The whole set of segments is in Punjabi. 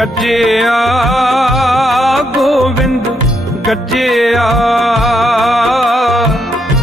ਗੱਜਿਆ ਗੋਬਿੰਦ ਗੱਜਿਆ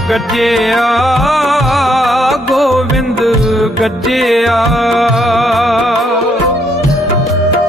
ਗੱਜਿਆ ਗੋਬਿੰਦ ਗੱਜਿਆ।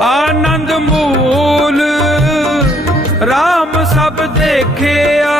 ਆਨੰਦ ਮੂਲ RAM ਸਭ ਦੇਖਿਆ।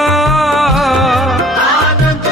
ਆਨੰਦ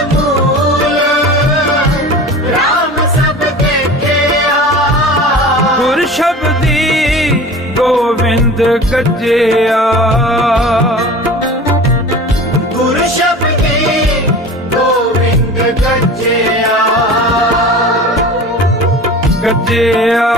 ਸਭ ਦੇਖਿਆ ਗੁਰ ਸ਼ਬਦੀ ਗੋਵਿੰਦ ਗੱਜਿਆ ਗੱਜਿਆ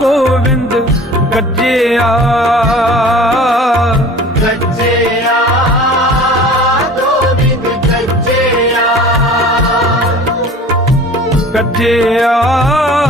ਗੋਬਿੰਦ ਗੱਜਿਆ ਗੱਜਿਆ ਗੋਵਿੰਦ ਗੱਜਿਆ ਗੋਬਿੰਦ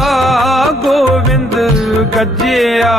ਗੱਜਿਆ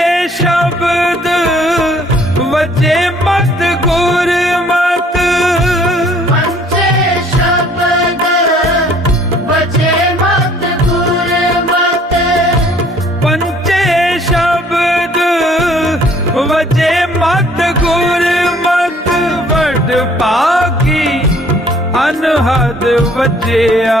ਅਨਹਦ ਵਜਿਆ।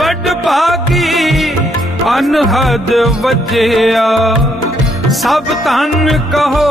ਹੱਡ ਪਾਗੀ ਅਨਹਦ ਵਡ ਵਜਿਆ। ਸਭ ਧਨ ਕਹੋ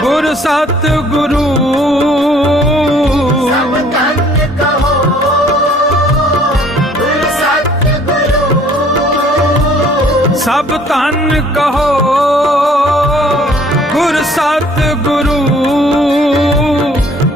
ਗੁਰ ਸਤ ਗੁਰੂ ਸਭ ਧਨ ਕਹੋ ਗੁਰ ਸਤ ਗੁਰੂ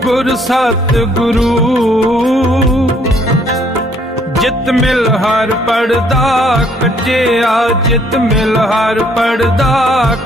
ਗੁਰ ਸਤ ਗੁਰੂ। ਜਿਤ ਮਿਲ ਹਰ ਪੜਦਾ ਕੱਜਿਆ ਜਿਤ ਮਿਲ ਹਰ ਪੜਦਾ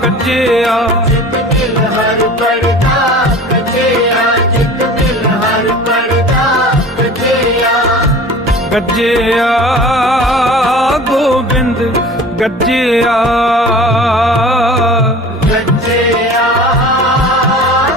ਕੱਜਿਆ ਜਿਤ ਮਿਲ ਹਰ ਪੜਦਾ ਕਜਿਆ ਜਿਤ ਮਿਲ ਹਰ ਪੜਦਾ ਕਜਿਆ ਗੱਜਿਆ ਗੋਬਿੰਦ ਗੱਜਿਆ। ਗੱਜਿਆ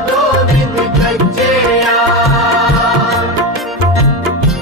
ਗੋਬਿੰਦ ਗੱਜਿਆ।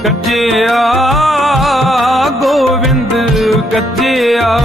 ਗੱਜਿਆ ਗੋਬਿੰਦ ਗੱਜਿਆ।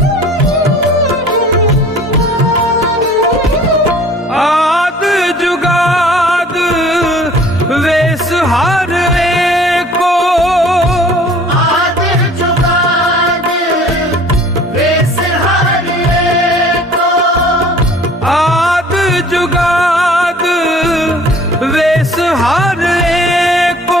ਏਕੋ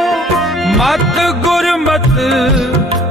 ਮਤ ਗੁਰਮਤ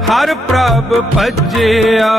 ਹਰ ਪ੍ਰਭ ਭਜਿਆ।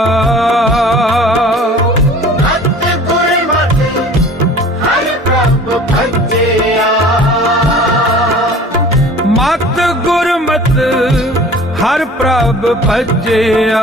ਪ੍ਰਭ ਭਜਿਆ।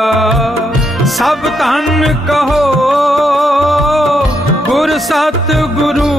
ਸਭ ਧਨ ਕਹੋ ਗੁਰ ਸਤ ਗੁਰੂ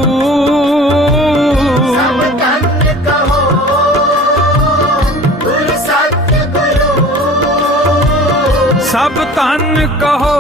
ਸਭ ਧਨ ਕਹੋ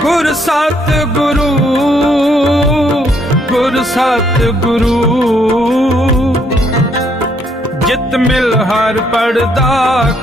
ਗੁਰ ਸਤ ਗੁਰੂ ਗੁਰ ਸਤ ਗੁਰੂ ਜਿਤ ਮਿਲ ਹਰ ਪੜਦਾ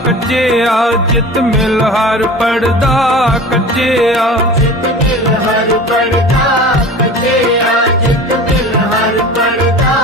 ਕੱਜਿਆ ਜਿਤ ਮਿਲ ਹਰ ਪੜਦਾ ਕੱਜਿਆ ਜਿਤ ਮਿਲ ਹਰ ਪੜਦਾ ਕਜਿਆ ਜਿਤ ਮਿਲ ਹਰ ਪੜਦਾ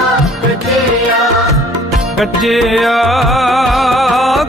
ਕਜਿਆ ਗੱਜਿਆ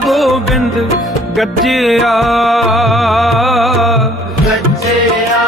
ਗੋਬਿੰਦ ਗੱਜਿਆ। ਗੱਜਿਆ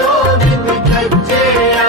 ਗੋਬਿੰਦ ਗੱਜਿਆ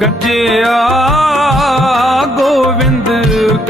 ਗੱਜਿਆ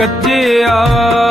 ਗੱਜਿਆ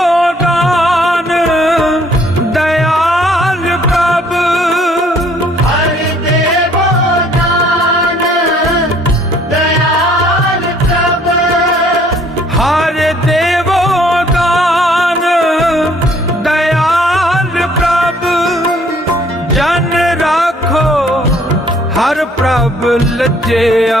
ਪ੍ਰਭ ਲੱਜਿਆ।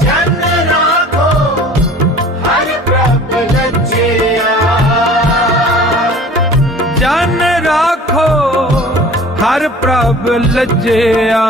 ਜਨ ਰਾਖੋ ਹਰਿ ਪ੍ਰਭ ਲੱਜਿਆ। ਜਨ ਰਾਖੋ ਹਰ ਪ੍ਰਭ ਲੱਜਿਆ।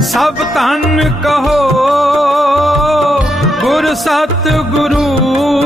ਸਭ ਧਨ ਕਹੋ ਗੁਰ ਸਤ ਗੁਰੂ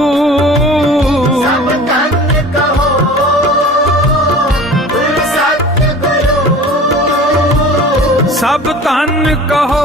ਕਹੋ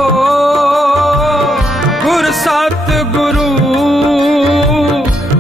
ਗੁਰ ਸਤ ਗੁਰੂ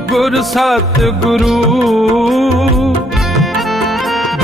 ਗੁਰ ਸਤ ਗੁਰੂ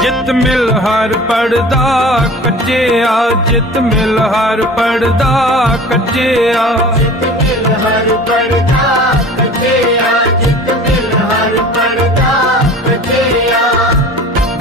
ਜਿਤ ਮਿਲ ਹਰ ਪੜਦਾ ਕੱਜਿਆ ਜਿਤ ਮਿਲ ਹਰ ਪੜਦਾ ਕੱਜਿਆ ਜਿਤ ਮਿਲ ਹਰ ਪੜਦਾ ਕਜਿਆ ਜਿਤ ਮਿਲ ਹਰ ਪੜਦਾ ਕਜਿਆ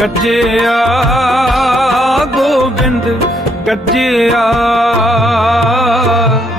ਗੱਜਿਆ ਗੋਬਿੰਦ ਗੱਜਿਆ।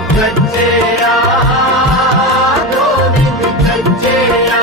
ਕਜਿਆ ਗੋਬਿੰਦ ਕਜਿਆ ਗੱਜਿਆ ਗੋਬਿੰਦ ਗੱਜਿਆ।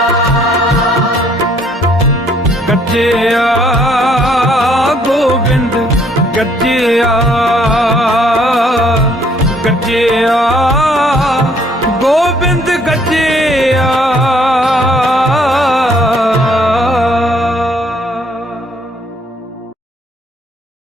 ਗੱਜਿਆ।